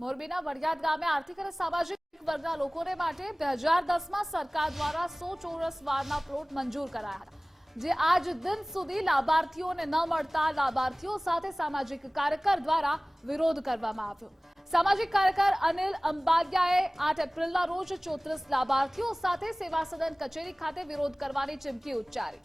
મોરબીના વડિયાદ ગામે આર્થિક અને સામાજિક વર્ગના લોકોને માટે બે હજાર સરકાર દ્વારા સો ચોરસ વારના પ્લોટ મંજૂર કરાયા. હતા જે આજ દિન સુધી લાભાર્થીઓને ન મળતા લાભાર્થીઓ સાથે સામાજિક કાર્યકર દ્વારા વિરોધ કરવામાં આવ્યો. સામાજિક કાર્યકર અનિલ અંબાડિયાએ આઠ એપ્રિલના રોજ ચોત્રીસ લાભાર્થીઓ સાથે સેવા સદન કચેરી ખાતે વિરોધ કરવાની ચીમકી ઉચ્ચારી.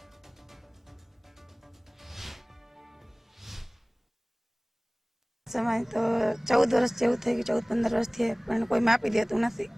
સમય તો ચૌદ વર્ષ જેવું થઈ ગયું ચૌદ પંદર વર્ષથી પણ કોઈ માપી દેતું નથી.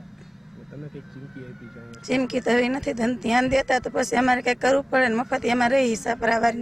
ચીમકી તો એવી નથી ધન ધ્યાન દેતા તો પછી અમારે કંઈક કરવું પડે ને મફત એમાં રહી હિસાબ ભરાવા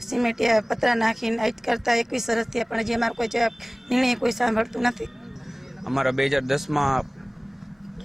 સિમેન્ટિયા પતરા નાખીને આઈટ કરતા એકવીસ વર્ષ થયા પણ જે અમારે કોઈ જવાબ નિર્ણય કોઈ સાંભળતું નથી. અમારા બે હજાર દસમાં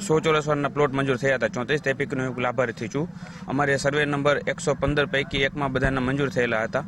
સો ચોરસ વારના પ્લોટ મંજૂર થયા હતા ચોત્રીસ એપિકનો એક લાભાર્થી છું. અમારે સર્વે નંબર એકસો પંદર પૈકી એકમાં બધાના મંજૂર થયેલા હતા.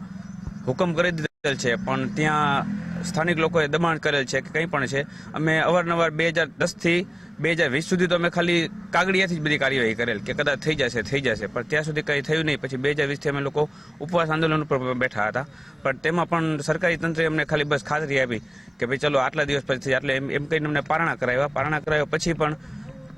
હુકમ કરી દીધેલ છે પણ ત્યાં સ્થાનિક લોકોએ દબાણ કરેલ છે કે કંઈ પણ છે. અમે અવારનવાર બે હજાર દસથી બે હજાર વીસ સુધી તો અમે ખાલી કાગળિયાથી જ બધી કાર્યવાહી કરેલ કે કદાચ થઈ જશે થઈ જશે. પણ ત્યાં સુધી કંઈ થયું નહીં. પછી બે હજાર વીસથી અમે લોકો ઉપવાસ આંદોલન ઉપર બેઠા હતા. પણ તેમાં પણ સરકારી તંત્રે અમને ખાલી બસ ખાતરી આપી કે ભાઈ ચલો આટલા દિવસ પછી આટલે એમ એમ કહીને અમને પારણા કરાવ્યા. પારણા કરાવ્યા પછી પણ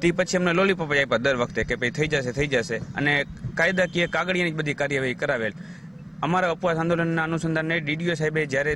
તે પછી અમને લોલીપોપ આપ્યા દર વખતે કે ભાઈ થઈ જશે થઈ જશે. અને કાયદાકીય જ બધી કાર્યવાહી કરાવેલ. અમારા ઉપવાસ આંદોલનના અનુસંધાને ડીડીઓ સાહેબે જ્યારે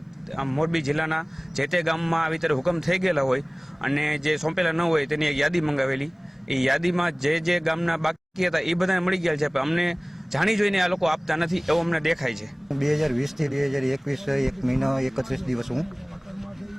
મોરબી જિલ્લાના જે તે ગામમાં આવી ત્યારે હુકમ થઈ ગયેલા હોય અને જે સોંપેલા ન હોય તેની એક યાદી મંગાવેલી. એ યાદીમાં જે જે ગામના બાકી હતા એ બધાને મળી ગયા છે, પણ અમને જાણી જોઈને આ લોકો આપતા નથી એવું અમને દેખાય છે. બે હજાર વીસથી બે હજાર એકવીસ એક મહિનો એકત્રીસ દિવસ હું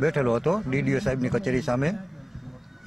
બેઠેલો હતો ડીડીઓ સાહેબની કચેરી સામે.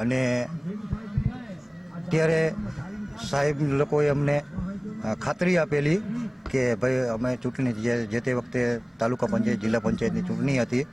અને ત્યારે સાહેબ લોકોએ અમને ખાતરી આપેલી કે ભાઈ, અમે ચૂંટણી જે તે વખતે તાલુકા પંચાયત, જિલ્લા પંચાયતની ચૂંટણી હતી,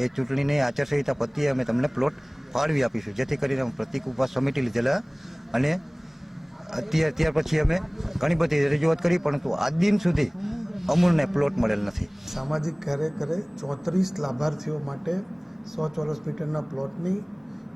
એ ચૂંટણીની આચારસંહિતા પતિએ અમે તમને પ્લોટ ફાળવી આપીશું, જેથી કરીને અમે પ્રતિક ઉપવાસ સમિટી લીધેલા અને અત્યાર ત્યાર પછી અમે ઘણી બધી રજૂઆત કરી, પરંતુ આજ દિન સુધી અમૂલને પ્લોટ મળેલ નથી. સામાજિક કાર્યકરે ચોત્રીસ લાભાર્થીઓ માટે સો ચોરસ મીટરના પ્લોટની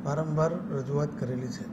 વારંવાર રજૂઆત કરેલી છે.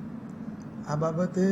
આ બાબતે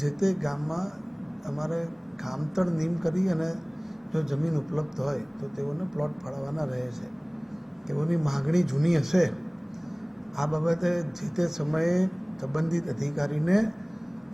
જે તે ગામમાં અમારે ખામતળ નીમ કરી અને જો જમીન ઉપલબ્ધ હોય તો તેઓને પ્લોટ ફાળવવાના રહે છે. તેઓની માગણી જૂની હશે. આ બાબતે જે તે સમયે સંબંધિત અધિકારીને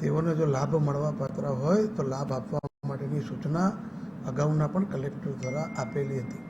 તેઓને જો લાભ મળવા પાત્ર હોય તો લાભ આપવા માટેની સૂચના અગાઉના પણ કલેક્ટર દ્વારા આપેલી હતી.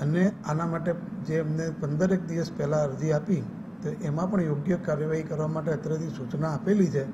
અને આના માટે જે એમને પંદરેક દિવસ પહેલાં અરજી આપી, તો એમાં પણ યોગ્ય કાર્યવાહી કરવા માટે અત્રેથી સૂચના આપેલી છે.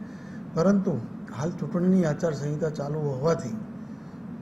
પરંતુ હાલ ચૂંટણીની આચારસંહિતા ચાલુ હોવાથી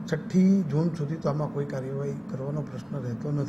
છઠ્ઠી જૂન સુધી તો આમાં કોઈ કાર્યવાહી કરવાનો પ્રશ્ન રહેતો નથી.